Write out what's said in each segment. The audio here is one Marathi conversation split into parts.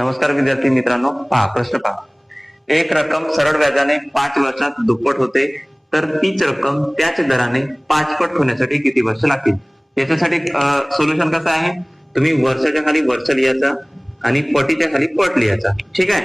नमस्कार विद्यार्थी मित्रांनो पहा प्रश्न पहा. एक रक्कम सरळ व्याजाने पाच वर्षात दुप्पट होते तर तीच रक्कम त्याच दराने पाचपट होण्यासाठी किती वर्ष लागतील? याच्यासाठी सोल्युशन कसं आहे? तुम्ही वर्षाच्या खाली वर्ष लिहायचा आणि पटीच्या खाली पट लिहायचा. ठीक आहे?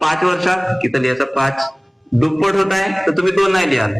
पाच वर्षात किती लिहायचा पाच. दुप्पट होत आहे तर तुम्ही दोन नाही लिहाल.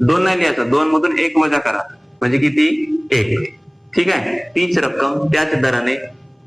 दोन नाही लिहायचं दोन मधून एक वजा करा. म्हणजे किती? एक. ठीक आहे? तीच रक्कम त्याच दराने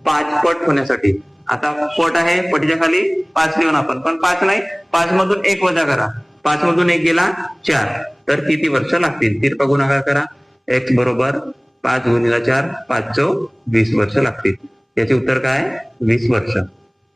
पाच पट होण्यासाठी आता पट आहे पटीच्या खाली पाच लिहून आपण. पण पाच नाही पाच मधून एक वजा करा. पाच मधून एक गेला चार. तर किती वर्ष लागतील? तिरपा गुणाकार करा. एक्स बरोबर पाच गुणिला चार पाच चौ वीस वर्ष लागतील. याचे उत्तर काय? वीस वर्ष.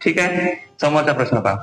ठीक आहे? समोरचा प्रश्न पहा.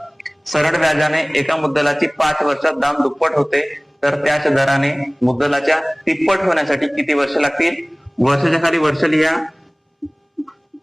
सरळ व्याजाने एका मुद्दलाची पाच वर्षात दाम दुप्पट होते. तर त्याच दराने मुद्दलाच्या तिप्पट होण्यासाठी किती वर्ष लागतील? वर्षाच्या खाली वर्ष लिहा.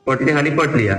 पटली खाली पट लिहा.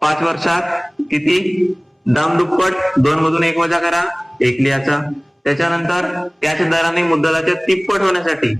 पाच वर्षात किती? दाम दुप्पट दोन मधून एक वजा करा एक लिहायचा. त्याच्यानंतर त्याच दराने मुद्दलाच्या तिप्पट होण्यासाठी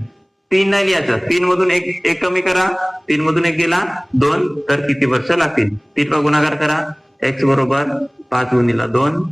तीन नाही लिहायचं. तीन मधून एक एक कमी करा तीन मधून एक गेला दोन तर किती वर्ष लागतील? तीन गुणाकार करा. एक्स बरोबर पाच गुणीला दोन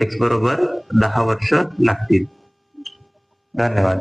एक्स बरोबर दहा वर्ष लागतील. धन्यवाद.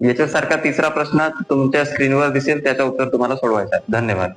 याच्यासारखा तिसरा प्रश्न तुमच्या स्क्रीनवर दिसेल त्याचं उत्तर तुम्हाला सोडवायचं धन्यवाद.